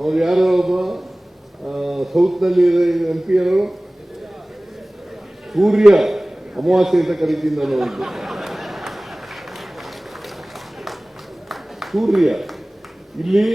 ಅವ್ರು ಯಾರೋ ಒಬ್ಬ ಸೌತ್ನಲ್ಲಿ ಎಂ ಪಿ ಅವರು, ಸೂರ್ಯ ಅಮಾವಾಸ್ಯೆ ಅಂತ ಕರಿತೀನಿ ನಾನು ಸೂರ್ಯ, ಇಲ್ಲಿ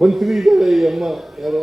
ಮಂತ್ರಿ ಇದ್ದಾರೆ ಈ ಅಮ್ಮ, ಯಾರೋ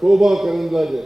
ಶೋಭಾ ಕರಂದ್ಲಾಜೆ.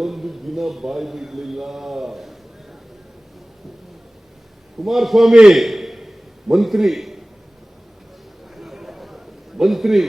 ಒಂದು ದಿನ ಬಾಯಿ ಬಿಡ್ಲಿಲ್ಲ. ಕುಮಾರಸ್ವಾಮಿ, ಮಂತ್ರಿ. ಮಂತ್ರಿ.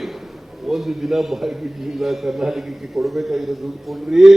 ಒಂದು ದಿನ ಬಾಯಿ ಬಿಡ್ಲಿಲ್ಲ ಕರ್ನಾಟಕಕ್ಕೆ ಕೊಡಬೇಕಾಗಿರೋ ದುಡ್ಡು ಕೊಡ್ರಿ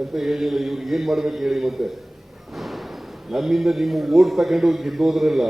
ಅಂತ ಹೇಳಿಲ್ಲ. ಇವ್ರಿಗೆ ಏನ್ ಮಾಡ್ಬೇಕು ಹೇಳಿ ಮತ್ತೆ? ನಮ್ಮಿಂದ ನಿಮ್ಮ ಓಟ್ ತಗೊಂಡು ಗೆದ್ದೋದ್ರಲ್ಲ,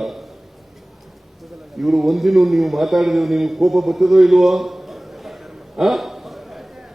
ಇವರು ಒಂದಿನ ನೀವು ಮಾತಾಡಿದ್ರೆ ನೀವು ಕೋಪ ಬರ್ತದೋ ಇಲ್ವೋ?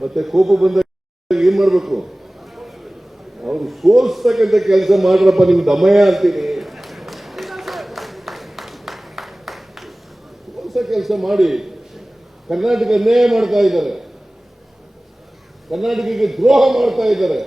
ಮತ್ತೆ ಕೋಪ ಬಂದಾಗ ಏನ್ ಮಾಡ್ಬೇಕು? ಅವ್ರು ಸೋಲ್ಸ್ತಕ್ಕಂಥ ಕೆಲಸ ಮಾಡ್ರಪ್ಪ, ನಿಮ್ ದಮಯ ಅಂತೀನಿ. ಸೋಲ್ಸ ಕೆಲಸ ಮಾಡಿ. ಕರ್ನಾಟಕ ಅನ್ಯಾಯ ಮಾಡ್ತಾ ಇದ್ದಾರೆ. ಕರ್ನಾಟಕಕ್ಕೆ ದ್ರೋಹ ಮಾಡ್ತಾ ಇದ್ದಾರೆ.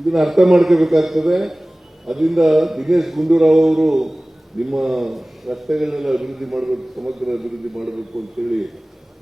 ಇದನ್ನ ಅರ್ಥ ಮಾಡ್ಕೋಬೇಕಾಗ್ತದೆ. ಅದರಿಂದ ದಿನೇಶ್ ಗುಂಡೂರಾವ್ ಅವರು ನಿಮ್ಮ ರಸ್ತೆಗಳನ್ನೆಲ್ಲ ಅಭಿವೃದ್ಧಿ ಮಾಡಬೇಕು, ಸಮಗ್ರ ಅಭಿವೃದ್ಧಿ ಮಾಡಬೇಕು ಅಂತೇಳಿ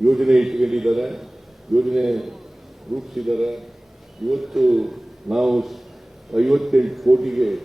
ಯೋಜನೆ ಇಟ್ಕೊಂಡಿದ್ದಾರೆ. ಯೋಜನೆ ರೂಪಿಸಿದ್ದಾರೆ. ಇವತ್ತು ನಾವು ಐವತ್ತೆಂಟು ಕೋಟಿಗೆ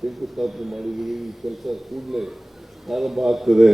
ಶಂಕುಸ್ಥಾಪನೆ ಮಾಡಿದ್ದೀವಿ. ಈ ಕೆಲಸ ಕೂಡಲೇ ಪ್ರಾರಂಭ ಆಗ್ತದೆ.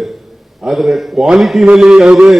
ಆದರೆ ಕ್ವಾಲಿಟಿನಲ್ಲಿ ಯಾವುದೇ